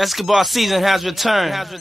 Escobar season has returned. It's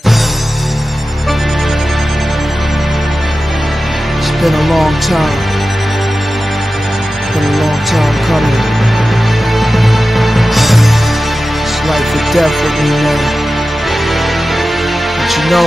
been a long time. Been a long time coming. It's life or death with me, man. But you know,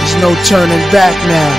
there's no turning back now.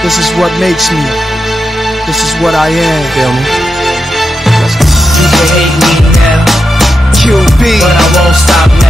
This is what makes me. This is what I am. Feel me? You can hate me now, QB, but I won't stop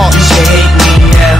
heart You hate me now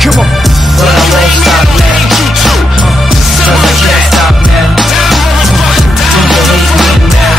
Come on But I won't stop now Cause I can't stop now Do you hate me now?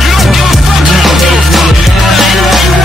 Do you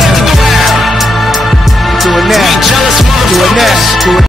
now? Do it now Do it now Do it